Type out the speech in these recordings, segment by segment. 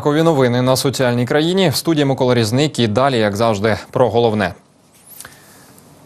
Знакові новини на соціальній країні. В студії Микола Різник і далі, як завжди, про головне.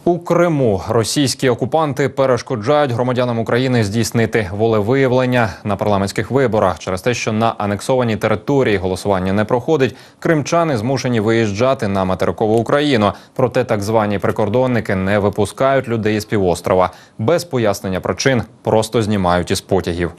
У Криму російські окупанти перешкоджають громадянам України здійснити волевиявлення на парламентських виборах через те, що на анексованій території голосування не проходить. Кримчани змушені виїжджати на материкову Україну. Проте так звані прикордонники не випускають людей з півострова без пояснення причин, просто знімають із потягів.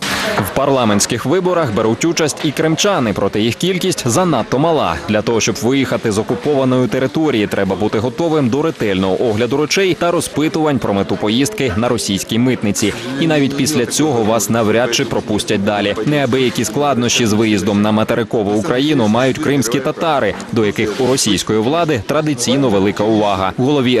В парламентських виборах беруть участь і кримчани, проте їх кількість занадто мала. Для того щоб виїхати з окупованої території, треба бути готовим до ретельного огляду речей та розпитувань про мету поїздки на російській митниці. І навіть після цього вас навряд чи пропустять далі. Неабиякі складнощі з виїздом на материкову Україну мають кримські татари, до яких у російської влади традиційно велика увага. Голові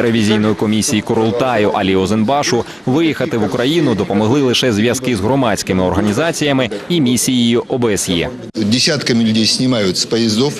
ревізійної комісії Курултаю Алі Озенбашу виїхати в Україну допомогли лише зв'язки з громадськими організаціями і місією ОБСЄ. Десятками людей снимают с поездов,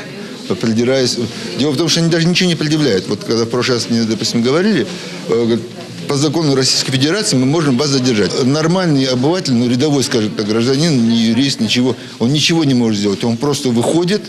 придираясь. Дело в том, что они даже ничего не предъявляют. Вот когда в прошлый раз мне, допустим, говорили, э, говорят, по закону Российской Федерации мы можем вас задержать. Нормальный обыватель, ну, рядовой, скажем так, гражданин, не юрист, ничего, он ничего не может сделать. Он просто выходит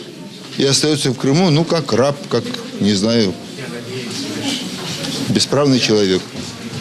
и остается в Крыму, ну, как раб, как, не знаю, бесправный человек.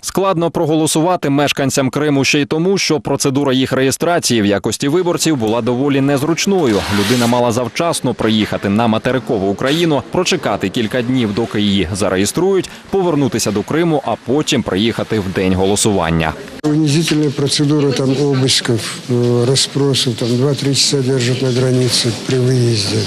Складно проголосувати мешканцям Криму ще й тому, що процедура їх реєстрації в якості виборців була доволі незручною. Людина мала завчасно приїхати на материкову Україну, прочекати кілька днів, доки її зареєструють, повернутися до Криму, а потім приїхати в день голосування. Унизительные процедуры там обысков, э, расспросов, там 2-3 часа держат на границе при выезде.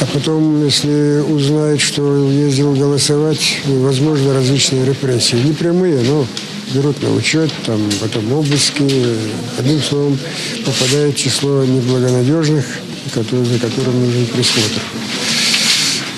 А потом, если узнают, что ездил голосовать, возможно, различные репрессии. Не прямые, но берут на учет, там, потом обыски. Одним словом, попадает число неблагонадежных, которые- за которым нужен присмотр.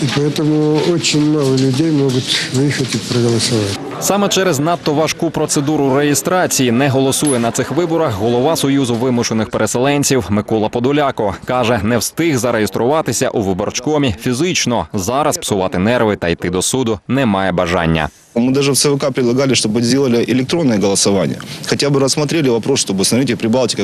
И поэтому очень мало людей могут выехать и проголосовать. Саме через надто важку процедуру реєстрації не голосує на цих виборах голова союзу вимушених переселенців Микола Подоляко. каже, не встиг зареєструватися у виборчкомі фізично. Зараз псувати нерви та йти до суду немає бажання. Мы даже в ЦВК предлагали, чтобы сделали электронное голосование. Хотя бы рассмотрели вопрос, чтобы, смотрите, Прибалтика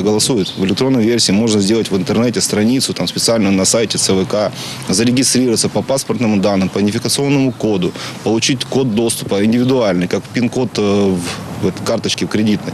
голосует. В электронной версии можно сделать в интернете страницу, там специально на сайте ЦВК, зарегистрироваться по паспортным данным, по идентификационному коду, получить код доступа индивидуальный, как пин-код э, в, в этой карточке в кредитной.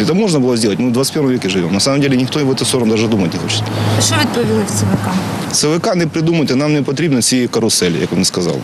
Это можно было сделать. Мы в 21 веке живем. На самом деле никто в эту сторону даже думать не хочет. Що відповіли в ЦВК? ЦВК не придумати, нам не потрібно цієї каруселі, як він сказав.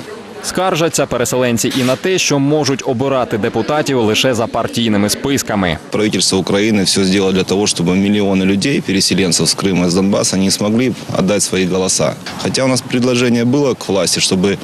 Скаржаться переселенці і на те, що можуть обирати депутатів лише за партійними списками. Правительство Украины все сделало для того, чтобы миллионы людей, переселенцев с Крыма и с Донбасса, не смогли отдать свои голоса. Хотя у нас предложение было к власти, чтобы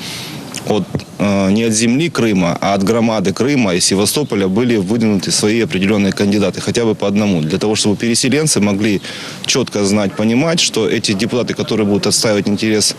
от, э, не от земли Крыма, а от громады Крыма и Севастополя были выдвинуты свои определенные кандидаты, хотя бы по одному, для того, чтобы переселенцы могли четко знать, понимать, что эти депутаты, которые будут отстаивать интерес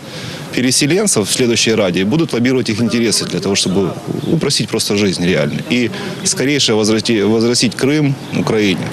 переселенцев в следующей Раде, будут лоббировать их интересы для того, чтобы упростить просто жизнь реально и скорейше возвратить, возвратить Крым Украине.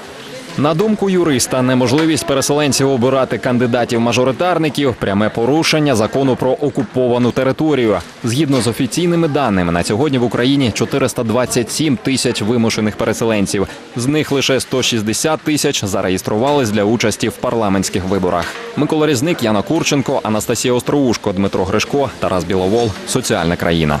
На думку юриста, неможливість переселенців обирати кандидатів-мажоритарників пряме порушення закону про окуповану територію. Згідно з офіційними даними, на сьогодні в Україні 427 тисяч вимушених переселенців. З них лише 160 тисяч зареєструвались для участі в парламентських виборах. Микола Різник, Яна Курченко, Анастасія Остроушко, Дмитро Гришко, Тарас Біловол. Соціальна країна.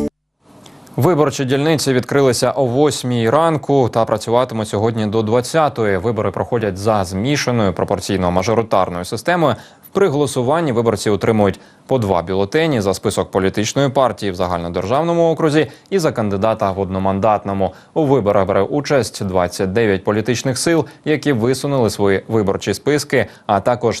Виборчі дільниці відкрилися о 8 ранку та працюватимуть сьогодні до 20-ї. Вибори проходять за змішаною пропорційно мажоритарною системою. При голосуванні виборці отримують по два бюлетені за список політичної партії в загальнодержавному окрузі і за кандидата в одномандатному. У виборах бере участь 29 політичних сил, які висунули свої виборчі списки, а також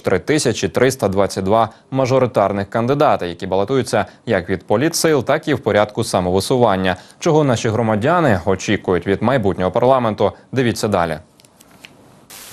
3322 мажоритарних кандидати, які балотуються як від політсил, так і в порядку самовисування. Чого наші громадяни очікують від майбутнього парламенту? Дивіться далі.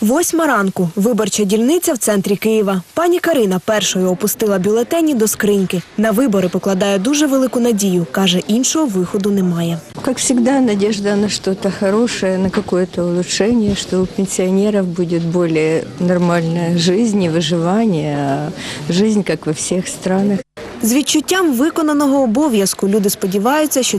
Восьма ранку. Виборча дільниця в центрі Києва. Пані Карина першою опустила бюлетені до скриньки. На вибори покладає дуже велику надію. Каже, іншого виходу немає. Как всегда, надежда на что-то хорошее, на какое-то улучшение, что у пенсионеров будет более нормальная жизнь, не выживание, а жизнь, как во всех странах. З відчуттям виконаного обов'язку люди сподіваються, що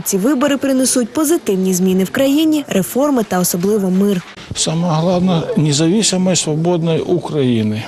ці вибори принесуть позитивні зміни в країні, реформи та особливо мир. Самое главное – независимой, свободной Украины.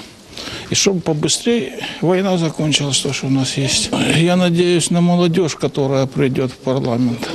И чтобы побыстрее война закончилась, то, что у нас есть. Я надеюсь на молодежь, которая придет в парламент.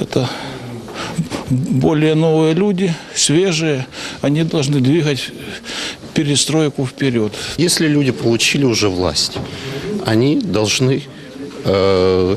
Это более новые люди, свежие. Они должны двигать перестройку вперед. Если люди получили уже власть, они должны э,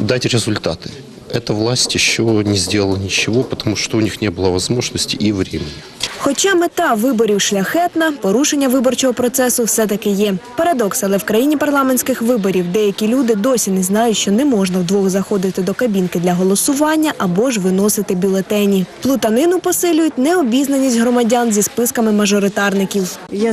дать результаты. Эта власть еще не сделала ничего, потому что у них не было возможности и времени. Хоча мета виборів шляхетна, порушення виборчого процесу все-таки є. Парадокс, але в країні парламентських виборів деякі люди досі не знають, що не можна вдвох заходити до кабінки для голосування або ж виносити бюлетені. Плутанину посилюють необізнаність громадян зі списками мажоритарників. Я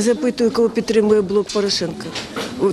запитую, кого підтримує блок Порошенка.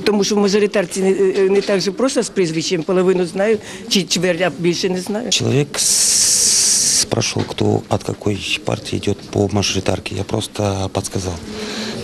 Тому що мажоритарці не, е, не так же просто з прізвищем, половину знаю, чи чверть, а більше не знаю. Человек с- спрашивал, кто от какой партии идет по мажоритарке. Я просто подсказал.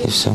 И все.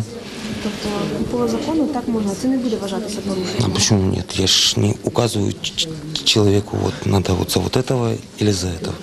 По закону так можна, це не буде вважатися порушенням. А почему нет? Я ж не указываю ч- ч- человеку, вот надо вот за вот этого или за этого.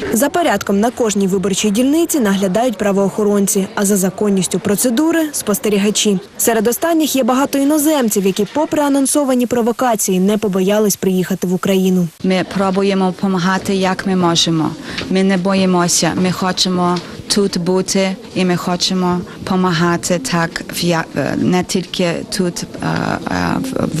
За порядком на кожній виборчій дільниці наглядають правоохоронці, а за законністю процедури спостерігачі. Серед останніх є багато іноземців, які, попри анонсовані провокації, не побоялись приїхати в Україну. Ми пробуємо допомагати, як ми можемо. Ми не боїмося. Ми хочемо тут бути і ми хочемо допомагати так е, не тільки тут е, е, в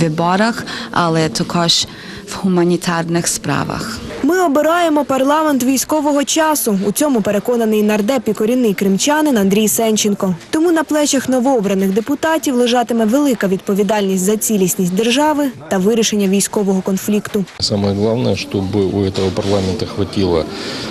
виборах, але також в гуманітарних справах. Ми обираємо парламент військового часу. У цьому переконаний нардеп і корінний кримчанин Андрій Сенченко. Тому на плечах новообраних депутатів лежатиме велика відповідальність за цілісність держави та вирішення військового конфлікту. Самое главное, чтобы у этого парламента хватило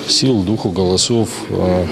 сил, духу, голосов э,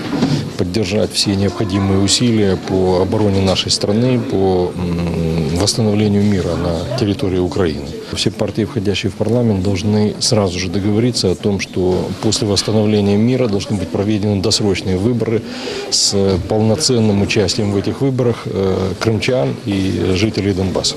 поддержать все необходимые усилия по обороне нашей страны, по м, восстановлению мира на территории Украины. Все партии, входящие в парламент, должны сразу же договориться о том, что после восстановления мира должны быть проведены досрочные выборы с полноценным участием в этих выборах э, крымчан и жителей Донбасса.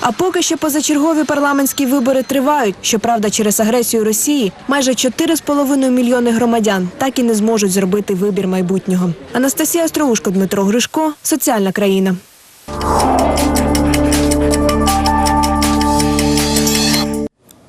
А поки що позачергові парламентські вибори тривають. Щоправда, через агресію Росії майже 4,5 мільйони громадян так і не зможуть зробити вибір майбутнього. Анастасія Остроушко, Дмитро Гришко, соціальна країна.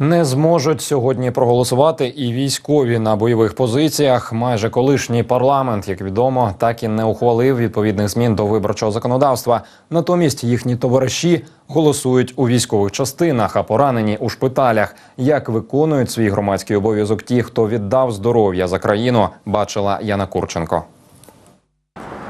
Не зможуть сьогодні проголосувати і військові на бойових позиціях. Майже колишній парламент, як відомо, так і не ухвалив відповідних змін до виборчого законодавства. Натомість їхні товариші голосують у військових частинах, а поранені у шпиталях. Як виконують свій громадський обов'язок ті, хто віддав здоров'я за країну, бачила Яна Курченко.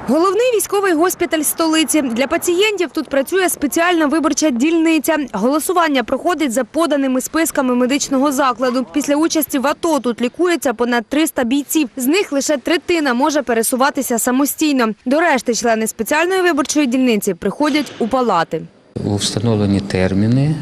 Головний військовий госпіталь столиці для пацієнтів тут працює спеціальна виборча дільниця. Голосування проходить за поданими списками медичного закладу. Після участі в АТО тут лікується понад 300 бійців. З них лише третина може пересуватися самостійно. До решти члени спеціальної виборчої дільниці приходять у палати. У встановлені терміни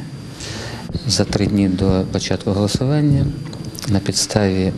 за три дні до початку голосування на підставі е,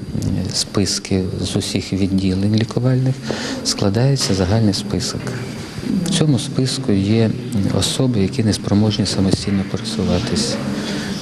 списків з усіх відділень лікувальних складається загальний список. В цьому списку є особи, які не спроможні самостійно пересуватися.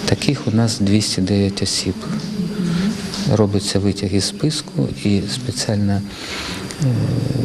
Таких у нас 209 осіб. Робиться витяг із списку і спеціальна е,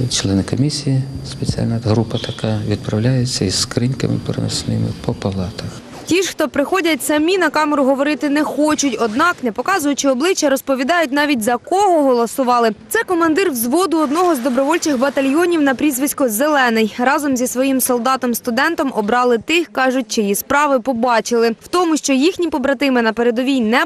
члени комісії, спеціальна група така відправляється із скриньками переносними по палатах. Ті ж, хто приходять самі на камеру говорити не хочуть, однак, не показуючи обличчя, розповідають навіть за кого голосували. Це командир взводу одного з добровольчих батальйонів на прізвисько Зелений. Разом зі своїм солдатом-студентом обрали тих, кажуть, чиї справи побачили. В тому, що їхні побратими на передовій не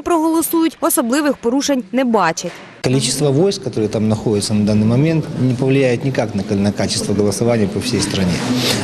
проголосують, особливих порушень не бачать. Количество войск, которые там находятся на данный момент, не повлияет никак на, на качество голосования по всей стране.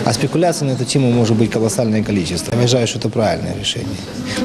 А спекуляций на эту тему может быть колоссальное количество. Я считаю, что это правильное решение.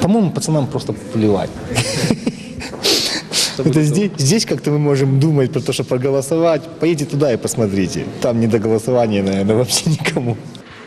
По-моему, пацанам просто плевать. Это здесь, здесь как-то мы можем думать про то, что проголосовать. Поедете туда и посмотрите. Там не до голосования, наверное, вообще никому.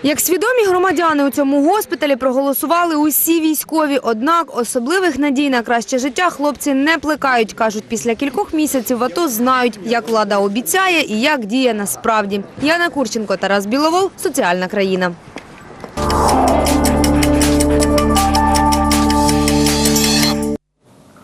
Як свідомі громадяни у цьому госпіталі проголосували усі військові. Однак особливих надій на краще життя хлопці не плекають. кажуть, після кількох місяців АТО знають, як влада обіцяє і як діє насправді. Яна Курченко, Тарас Біловол, соціальна країна.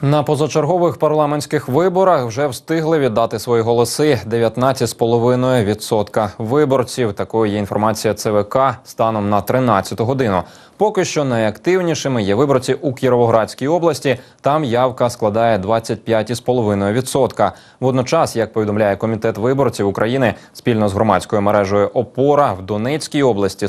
На позачергових парламентських виборах вже встигли віддати свої голоси 19,5% виборців. Такою є інформація ЦВК станом на 13 годину. Поки що найактивнішими є виборці у Кіровоградській області. Там явка складає 25,5%. Водночас, як повідомляє комітет виборців України спільно з громадською мережею Опора в Донецькій області,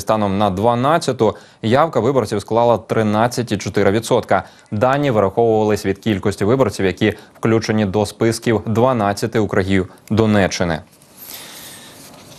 станом на 12-ту явка виборців склала 13,4%. Дані вираховувались від кількості виборців, які включені до списків 12 округів Донеччини.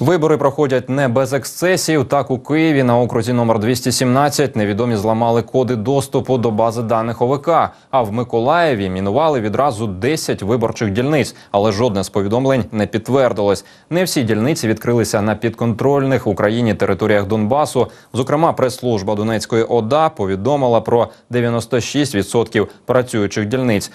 Вибори проходять не без ексцесів. Так у Києві на окрузі номер 217 невідомі зламали коди доступу до бази даних ОВК. А в Миколаєві мінували відразу 10 виборчих дільниць, але жодне з повідомлень не підтвердилось. Не всі дільниці відкрилися на підконтрольних Україні територіях Донбасу. Зокрема, прес-служба Донецької ОДА повідомила про 96% працюючих дільниць.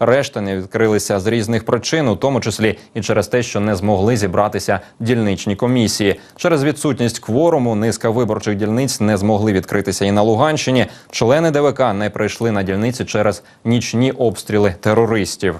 Решта не відкрилися з різних причин, у тому числі і через те, що не змогли зібратися дільничні комісії. Через відсутність кворуму низка виборчих дільниць не змогли відкритися і на Луганщині. Члени ДВК не прийшли на дільниці через нічні обстріли терористів.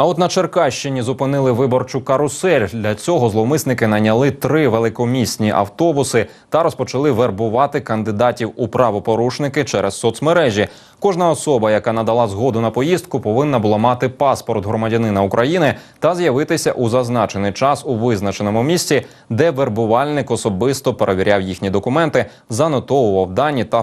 А от на Черкащині зупинили виборчу карусель. Для цього зловмисники наняли три великомісні автобуси та розпочали вербувати кандидатів у правопорушники через соцмережі. Кожна особа, яка надала згоду на поїздку, повинна була мати паспорт громадянина України та з'явитися у зазначений час у визначеному місці, де вербувальник особисто перевіряв їхні документи, занотовував дані та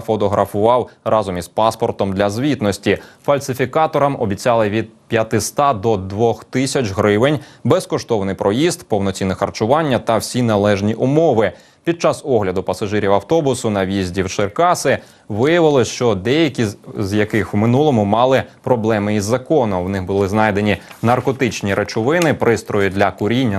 фотографував разом із паспортом для звітності. Фальсифікаторам обіцяли від 500 до 2000 гривень, безкоштовний проїзд, повноцінне харчування та всі належні умови. Під час огляду пасажирів автобусу на в'їзді в Черкаси виявилось, що деякі з- яких в минулому мали проблеми із законом. В них були знайдені наркотичні речовини, пристрої для куріння,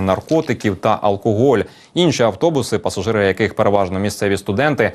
наркотиків та алкоголь. Інші автобуси, пасажири яких переважно місцеві студенти,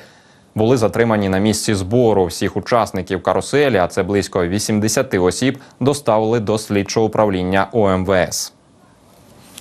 були затримані на місці збору. Всіх учасників каруселі, а це близько 80 осіб, доставили до слідчого управління ОМВС.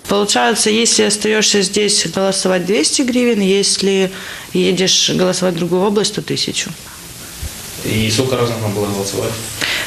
Получается, если остаешься здесь голосовать 200 гривен, если едешь голосовать в другую область, то 1000. И сколько раз нужно было голосовать?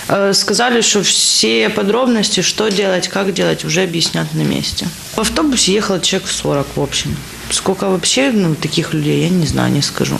Э, Сказали, что все подробности, что делать, как делать, уже объяснят на месте. В автобусе ехало человек 40 в общем. Сколько вообще ну, таких людей, я не знаю, не скажу.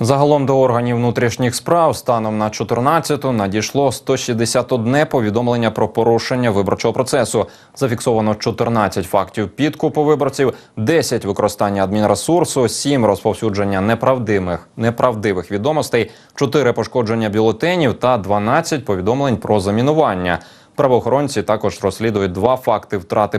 Загалом до органів внутрішніх справ станом на 14-ту надійшло 161 повідомлення про порушення виборчого процесу. Зафіксовано 14 фактів підкупу виборців, 10 використання адмінресурсу, 7 розповсюдження неправдивих, неправдивих відомостей, 4 пошкодження бюлетенів та 12 повідомлень про замінування. Правоохоронці також розслідують два факти втрати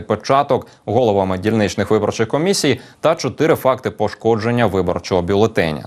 печаток головами дільничних виборчих комісій та 4 факти пошкодження виборчого бюлетеня.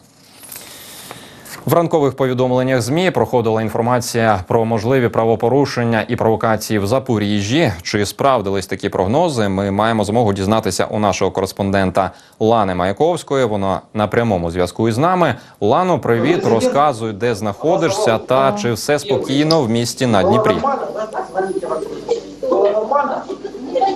В ранкових повідомленнях ЗМІ проходила інформація про можливі правопорушення і провокації в Запоріжжі. Чи справдились такі прогнози? Ми маємо змогу дізнатися у нашого кореспондента Лани Маяковської. Вона на прямому зв'язку із нами. Лано, привіт, розказуй, де знаходишся та чи все спокійно в місті на Дніпрі.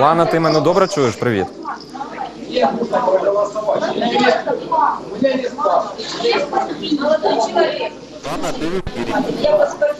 Лана, ти мене добре чуєш? Привіт. Я паспорт,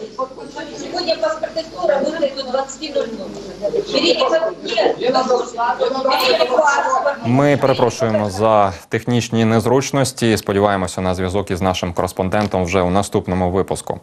сегодня паспортисту работает до 20.00. Берите пакет, берите паспорт. Ми перепрошуємо за технічні незручності. Сподіваємося на зв'язок із нашим кореспондентом вже у наступному випуску.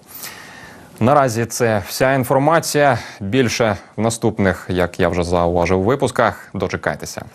Наразі це вся інформація. Більше в наступних, як я вже зауважив, випусках. Дочекайтеся.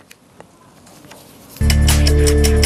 Bye.